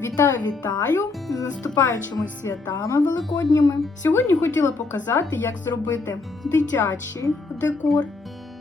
Вітаю, вітаю з наступаючими святами великодніми. Сьогодні хотіла показати, як зробити дитячий декор.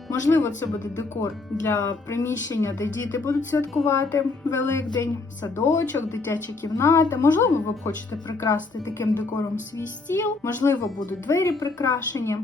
Можливо, це буде декор для приміщення, де діти будуть святкувати Великдень, садочок, дитяча кімната. Можливо, ви хочете прикрасити таким декором свій стіл, можливо, будуть двері прикрашені.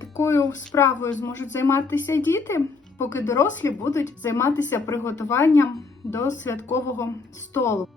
Такою справою зможуть займатися діти, поки дорослі будуть займатися приготуванням до святкового столу.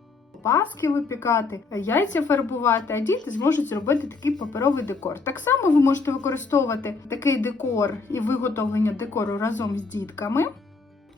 Паски випікати, яйця фарбувати, а діти зможуть зробити такий паперовий декор. Так само ви можете використовувати такий декор і виготовлення декору разом з дітками.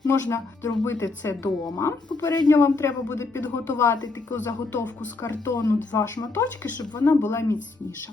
Можна зробити це вдома. Попередньо вам треба буде підготувати таку заготовку з картону два шматочки, щоб вона була міцніша.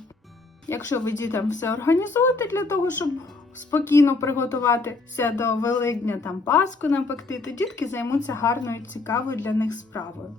Якщо ви дітям все організуєте для того, щоб спокійно приготуватися до Великдня, там паску напекти, то дітки займуться гарною, цікавою для них справою.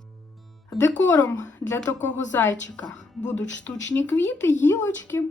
Декором для такого зайчика будуть штучні квіти, гілочки.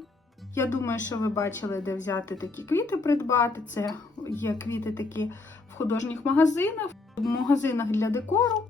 Я думаю, що ви бачили, де взяти такі квіти придбати. Це є квіти такі в художніх магазинах, в магазинах для декору.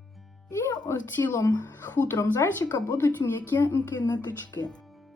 І цілим хутром зайчика будуть м'якенькі ниточки.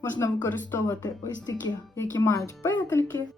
Можна використовувати ось такі, які мають петельки.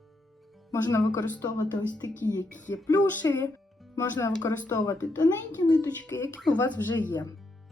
Можна використовувати ось такі, які є плюшеві. Можна використовувати тоненькі ниточки, які у вас вже є.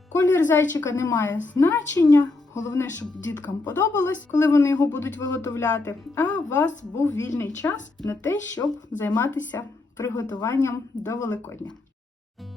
Колір зайчика не має значення. Головне, щоб діткам подобалось, коли вони його будуть виготовляти. А у вас був вільний час на те, щоб займатися приготуванням до Великодня.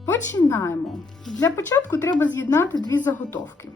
Починаємо. Для початку треба з'єднати дві заготовки.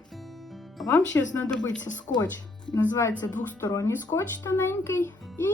Вам ще знадобиться скотч, називається двосторонній скотч тоненький, і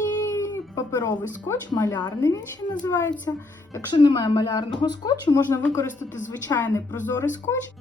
паперовий скотч, малярний він ще називається. Якщо немає малярного скотчу, можна використати звичайний прозорий скотч.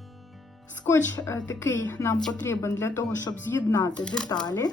Скотч е, такий нам потрібен для того, щоб з'єднати деталі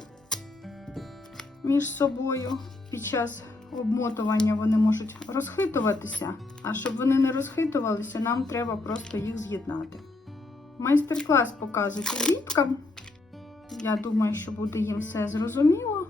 між собою. Під час обмотування вони можуть розхитуватися, а щоб вони не розхитувалися, нам треба просто їх з'єднати. Майстер-клас показуйте діткам. Я думаю, що буде їм все зрозуміло,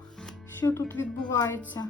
що тут відбувається.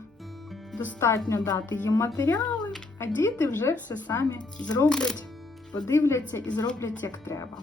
Достатньо дати їм матеріали, а діти вже все самі зроблять, подивляться і зроблять як треба.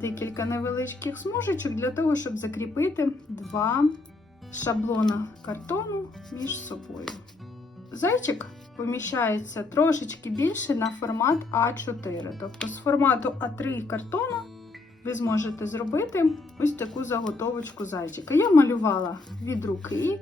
Декілька невеличких смужечок для того, щоб закріпити два шаблона картону між собою. Зайчик поміщається трошечки більше на формат А4. Тобто з формату А3 картону ви зможете зробити ось таку заготовочку зайчика. Я малювала від руки,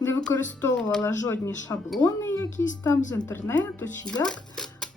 не використовувала жодні шаблони, якісь там з інтернету чи як.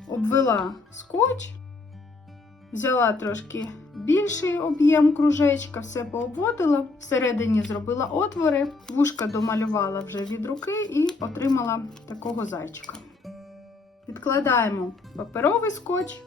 Обвела скотч, взяла трошки більший об'єм кружечка, все пообводила, всередині зробила отвори, вушка домалювала вже від руки і отримала такого зайчика. Відкладаємо паперовий скотч,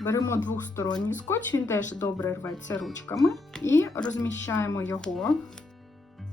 беремо двосторонній скотч, він теж добре рветься ручками, і розміщаємо його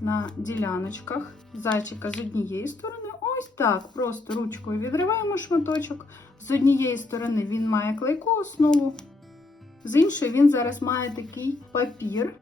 на діляночках зайчика з однієї сторони. Ось так, просто ручкою відриваємо шматочок. З однієї сторони він має клейку основу, з іншої він зараз має такий папір,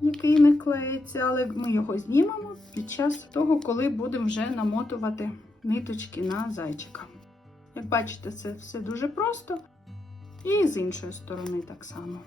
який не клеїться, але ми його знімемо під час того, коли будемо вже намотувати ниточки на зайчика. Як бачите, це все дуже просто. І з іншої сторони так само.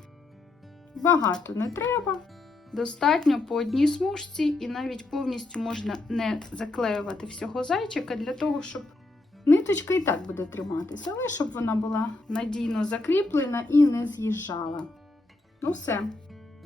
Багато не треба. Достатньо по одній смужці, і навіть повністю можна не заклеювати всього зайчика для того, щоб Ниточка і так буде триматися, але щоб вона була надійно закріплена і не з'їжджала. Ну все.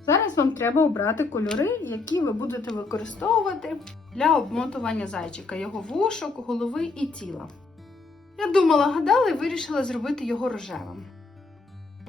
Зараз вам треба обрати кольори, які ви будете використовувати для обмотування зайчика, його вушок, голови і тіла. Я думала, гадала і вирішила зробити його рожевим.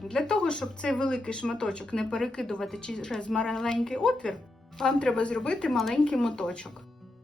Для того, щоб цей великий шматочок не перекидувати через маленький отвір, вам треба зробити маленький моточок.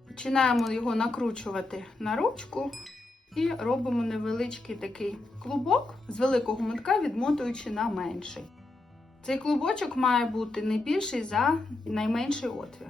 Починаємо його накручувати на ручку. І робимо невеличкий такий клубок з великого мотка, відмотуючи на менший. Цей клубочок має бути не більший за найменший отвір.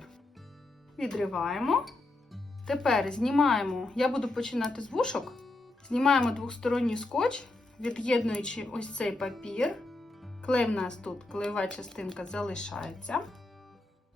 Відриваємо. Тепер знімаємо, я буду починати з вушок. Знімаємо двосторонній скотч, від'єднуючи ось цей папір. Клей в нас тут, клеєва частинка залишається.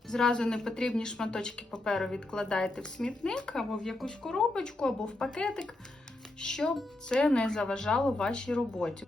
Зразу непотрібні шматочки паперу відкладаєте в смітник або в якусь коробочку, або в пакетик щоб це не заважало вашій роботі.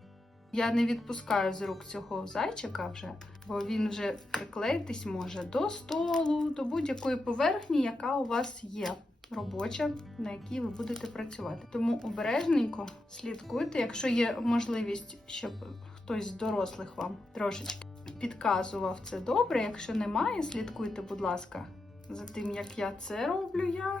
Я не відпускаю з рук цього зайчика вже, бо він вже приклеїтись може до столу, до будь-якої поверхні, яка у вас є. Робоча, на якій ви будете працювати. Тому обережненько слідкуйте, якщо є можливість, щоб хтось з дорослих вам трошечки підказував це добре. Якщо немає, слідкуйте, будь ласка, за тим, як я це роблю я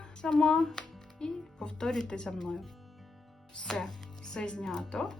сама, і повторюйте за мною. Все, все знято.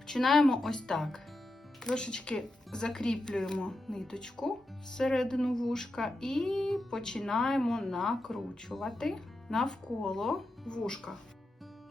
Починаємо ось так. Трошечки закріплюємо ниточку всередину вушка і починаємо накручувати навколо вушка.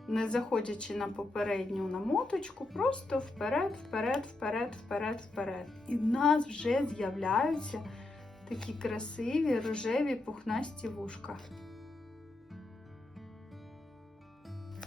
Не заходячи на попередню намоточку, просто вперед, вперед, вперед, вперед, вперед. І в нас вже з'являються такі красиві рожеві пухнасті вушка.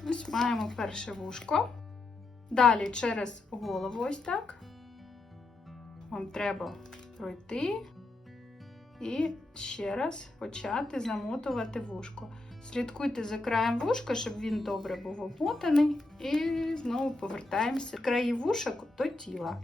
Ось маємо перше вушко. Далі через голову ось так. Вам треба пройти і ще раз почати замотувати вушко. Слідкуйте за краєм вушка, щоб він добре був обмотаний. І знову повертаємося краї вушок до тіла.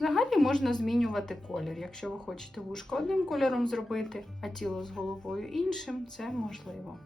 Взагалі можна змінювати колір. Якщо ви хочете вушко одним кольором зробити, а тіло з головою іншим, це можливо.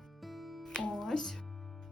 Ось.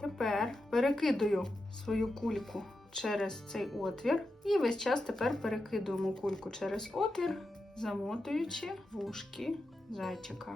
Тепер перекидую свою кульку через цей отвір. І весь час тепер перекидуємо кульку через отвір, замотуючи вушки зайчика.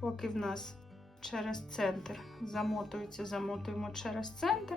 Поки в нас через центр замотується, замотуємо через центр.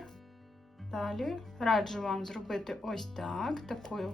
Далі раджу вам зробити ось так, такою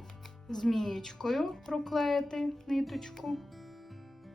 змієчкою проклеїти ниточку,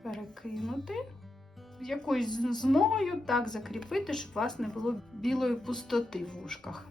перекинути якоюсь змогою так закріпити, щоб у вас не було білої пустоти в вушках.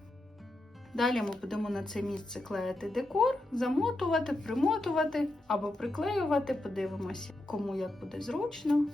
Далі ми будемо на це місце клеїти декор, замотувати, примотувати або приклеювати. Подивимося, кому як буде зручно.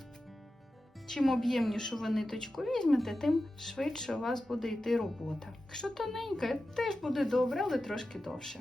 Чим об'ємнішу ви ниточку візьмете, тим швидше у вас буде йти робота. Якщо тоненька, теж буде добре, але трошки довше.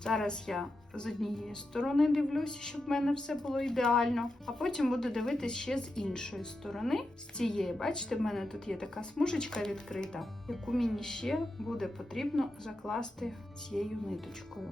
Зараз я з однієї сторони дивлюся, щоб в мене все було ідеально, а потім буду дивитися ще з іншої сторони. З цієї, бачите, в мене тут є така смужечка відкрита, яку мені ще буде потрібно закласти цією ниточкою.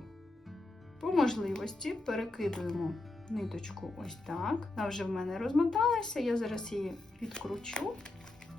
По можливості перекидуємо ниточку ось так. Вона вже в мене розмоталася, я зараз її відкручу,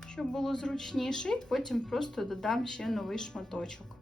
щоб було зручніше, і потім просто додам ще новий шматочок.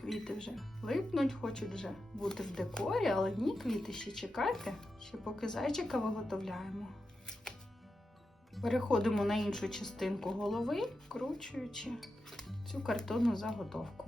Квіти вже липнуть, хочуть вже бути в декорі, але ні, квіти ще чекайте, ще поки зайчика виготовляємо. Переходимо на іншу частинку голови, вкручуючи цю картонну заготовку.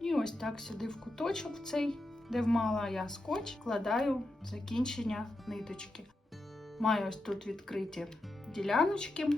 І ось так сюди в куточок цей, де вмала я скотч, вкладаю закінчення ниточки. Маю ось тут відкриті діляночки.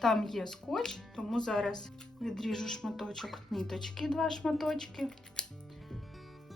Там є скотч, тому зараз відріжу шматочок ниточки, два шматочки.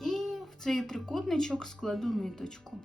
І в цей трикутничок складу ниточку.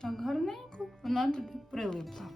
Так гарненько вона туди прилипла.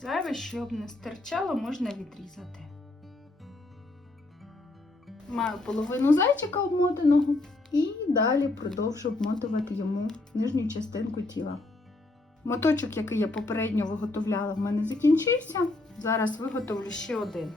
Зайве, щоб не стирчало, можна відрізати. Маю половину зайчика обмотаного і далі продовжу обмотувати йому нижню частинку тіла. Моточок, який я попередньо виготовляла, в мене закінчився. Зараз виготовлю ще один.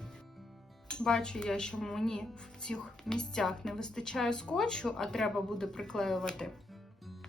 Бачу я, що мені в цих місцях не вистачає скотчу, а треба буде приклеювати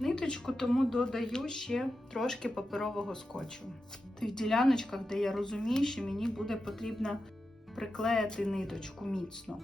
ниточку, тому додаю ще трошки паперового скотчу. В тих діляночках, де я розумію, що мені буде потрібно приклеїти ниточку міцно.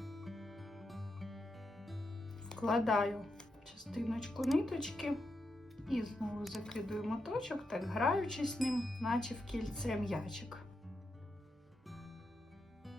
Вкладаю частиночку ниточки. І знову закидую моточок, так граючись ним, наче в кільце м'ячик.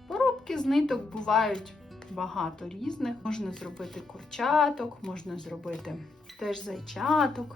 Поробки з ниток бувають багато різних. Можна зробити курчаток, можна зробити теж зайчаток.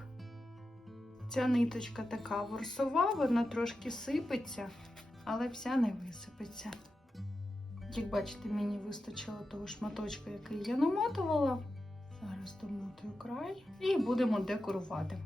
Ця ниточка така ворсова, вона трошки сипеться, але вся не висипеться. Як бачите, мені вистачило того шматочка, який я намотувала. Зараз домотую край і будемо декорувати.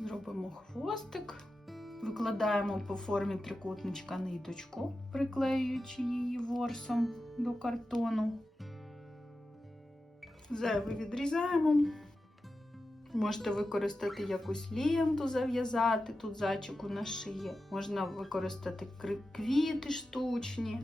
Зробимо хвостик, викладаємо по формі трикутничка ниточку, приклеюючи її ворсом до картону. Зайве відрізаємо. Можете використати якусь ленту, зав'язати тут зайчику на шиї. Можна використати квіти штучні.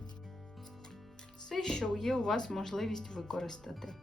Все, що є у вас можливість використати.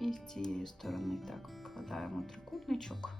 І з цієї сторони так вкладаємо трикутничок.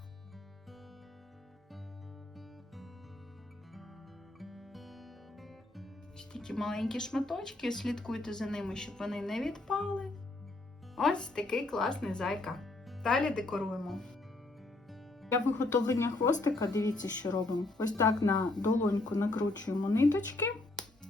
Ось такі маленькі шматочки, слідкуйте за ними, щоб вони не відпали. Ось такий класний зайка. Далі декоруємо. Для виготовлення хвостика, дивіться, що робимо. Ось так на долоньку накручуємо ниточки,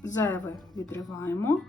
зайве відриваємо.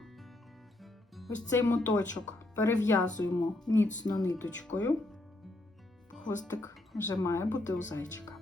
Ось цей моточок перев'язуємо міцно ниточкою. Хвостик вже має бути у зайчика.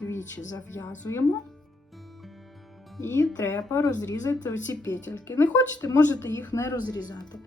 Двічі зав'язуємо. І треба розрізати оці петельки. Не хочете, можете їх не розрізати.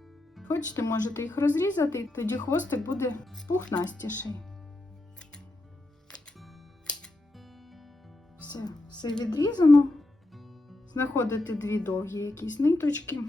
Хочете, можете їх розрізати, і тоді хвостик буде пухнастіший. Все, все відрізано. Знаходите дві довгі якісь ниточки.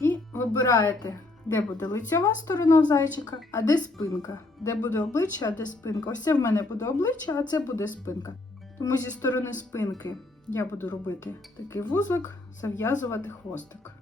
І вибираєте, де буде лицьова сторона зайчика, а де спинка. Де буде обличчя, а де спинка. Ось це в мене буде обличчя, а це буде спинка. Тому зі сторони спинки я буду робити такий вузлик, зав'язувати хвостик.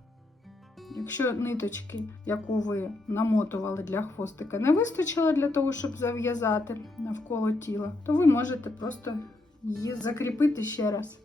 Якщо ниточки, яку ви намотували для хвостика, не вистачило для того, щоб зав'язати навколо тіла, то ви можете просто її закріпити ще раз.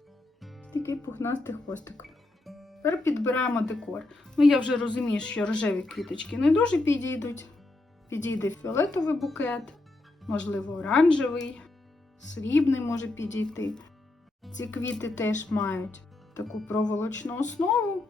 Такий пухнастий хвостик. Тепер підбираємо декор. Ну, я вже розумію, що рожеві квіточки не дуже підійдуть. Підійде фіолетовий букет, можливо, оранжевий, срібний може підійти. Ці квіти теж мають таку проволочну основу.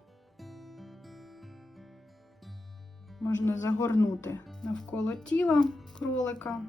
Можна загорнути навколо тіла кролика.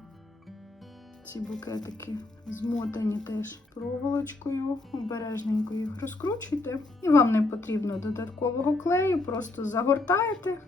Ці букетики змотані теж проволочкою, обережненько їх розкручуйте. І вам не потрібно додаткового клею, просто загортаєте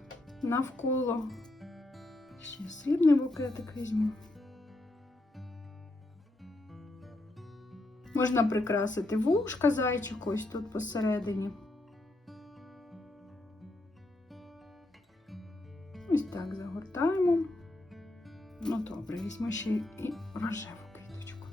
навколо. Ще срібний букетик візьму. Можна прикрасити вушка зайчику ось тут посередині. Ось так загортаємо. Ну добре, візьму ще і рожеву квіточку.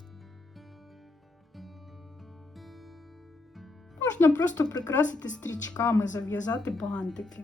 Можна просто прикрасити стрічками, зав'язати бантики.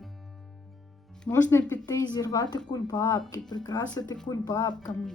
Можна піти і зірвати кульбабки, прикрасити кульбабками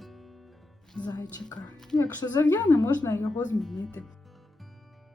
зайчика. Якщо зав'яне, можна його змінити.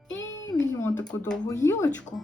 І візьмемо таку довгу гілочку.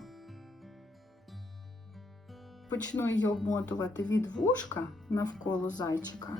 Почну її обмотувати від вушка навколо зайчика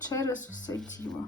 через все тіло.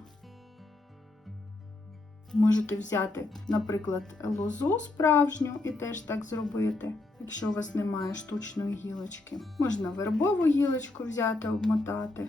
Можете взяти, наприклад, лозу справжню і теж так зробити, якщо у вас немає штучної гілочки. Можна вербову гілочку взяти, обмотати.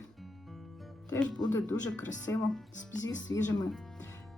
Теж буде дуже красиво зі свіжими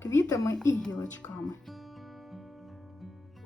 квітами і гілочками.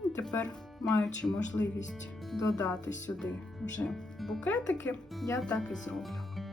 І тепер, маючи можливість додати сюди вже букетики, я так і зроблю.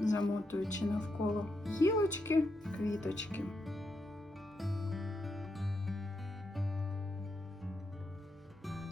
Замотуючи навколо гілочки, квіточки.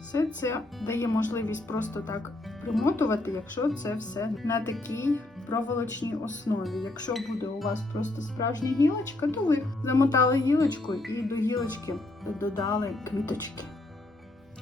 Все це дає можливість просто так примотувати, якщо це все на такій проволочній основі. Якщо буде у вас просто справжня гілочка, то ви замотали гілочку і до гілочки додали квіточки.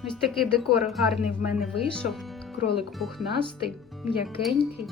Ось такий декор гарний в мене вийшов. Кролик пухнастий, м'якенький,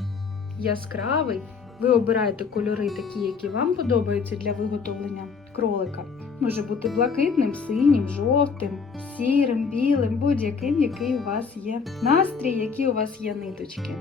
яскравий. Ви обираєте кольори такі, які вам подобаються для виготовлення кролика. Може бути блакитним, синім, жовтим, сірим, білим, будь-яким, який у вас є настрій, які у вас є ниточки.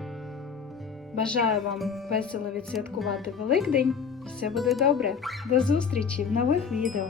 Бажаю вам весело відсвяткувати Великдень. Все буде добре. До зустрічі в нових відео.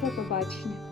До побачення!